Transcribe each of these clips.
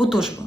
Отож бо,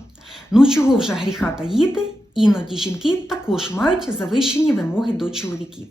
ну чого вже гріха таїти, іноді жінки також мають завищені вимоги до чоловіків.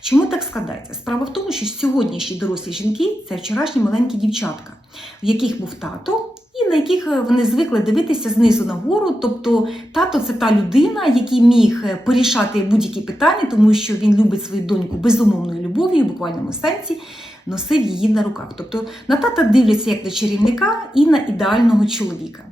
Чому так складається? Справа в тому, що сьогоднішні дорослі жінки це вчорашні маленькі дівчатка, в яких був тато, і на яких е, вони звикли дивитися знизу нагору. Тобто тато це та людина, який міг е, порішати будь-які питання, тому що він любить свою доньку безумовною любов'ю, в буквальному сенсі, носив її на руках. Тобто на тата дивляться як на чарівника і на ідеального чоловіка.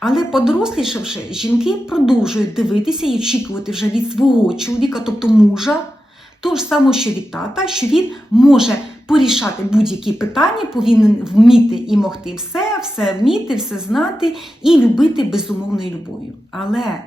Але подорослішавши, жінки продовжують дивитися і очікувати вже від свого чоловіка, тобто мужа, того ж самого, що від тата, що він може порішати будь-які питання, повинен вміти і могти все, все вміти, все знати і любити безумовною любов'ю. Але,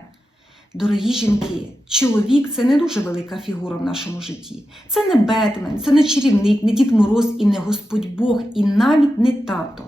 дорогі жінки, чоловік це не дуже велика фігура в нашому житті. Це не Бетмен, це не чарівник, не Дід Мороз і не Господь Бог, і навіть не тато.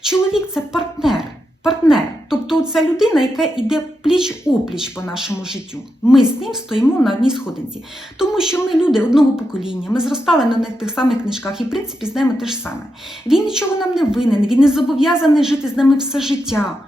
Чоловік це партнер. Партнер, тобто це людина, яка йде пліч опліч по нашому життю. Ми з ним стоїмо на одній сходинці, тому що ми люди одного покоління, ми зростали на них тих самих книжках і, в принципі, знаємо те ж саме. Він нічого нам не винен, він не зобов'язаний жити з нами все життя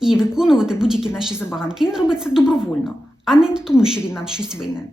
і виконувати будь-які наші забаганки. Він робить це добровольно. А не тому, що він нам щось винен.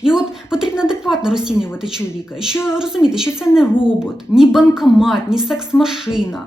І от потрібно адекватно розцінювати чоловіка, що розуміти, що це не робот, ні банкомат, ні секс-машина.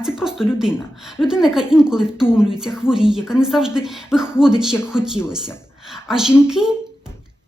А це просто людина. Людина, яка інколи втомлюється, хворіє, яка не завжди виходить, як хотілося б. А жінки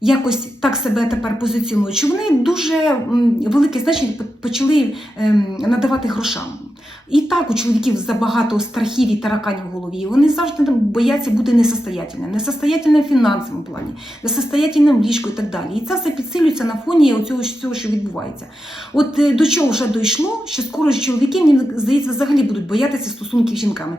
якось так себе тепер позиціонують, що вони дуже велике значення почали ем, надавати грошам. І так у чоловіків забагато страхів і тараканів в голові. Вони завжди бояться бути несостоятельним, несостоятельним в фінансовому плані, несостоятельним в ліжку і так далі. І це все підсилюється на фоні цього всього, що відбувається. От е, до чого вже дійшло, що скоро чоловіки, мені здається, взагалі будуть боятися стосунків з жінками.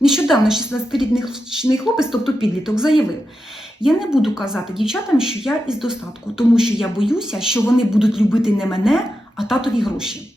Нещодавно 16-річний хлопець, тобто підліток, заявив. Я не буду казати дівчатам, що я із достатку, тому що я боюся, що вони будуть любити не мене, а татові гроші.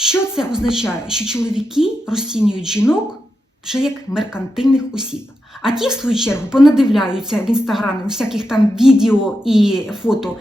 Що це означає? Що чоловіки розцінюють жінок вже як меркантильних осіб. А ті, в свою чергу, понадивляються в інстаграмі всяких там відео і фото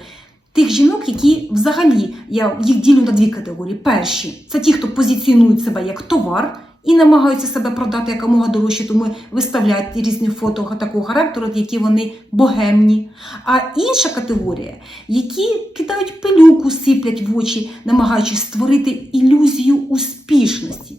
тих жінок, які взагалі я їх ділю на дві категорії. Перші це ті, хто позиціонують себе як товар і намагаються себе продати якомога дорожче, тому виставляють різні фото такого характеру, які вони богемні. А інша категорія, які кидають пилюку, сиплять в очі, намагаючись створити ілюзію успішності.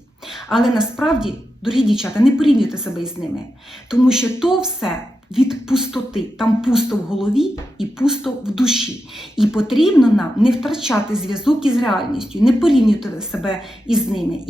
Але насправді, дорогі дівчата, не порівнюйте себе із ними, тому що то все. Від пустоти, там пусто в голові і пусто в душі. І потрібно нам не втрачати зв'язок із реальністю, не порівнювати себе із ними.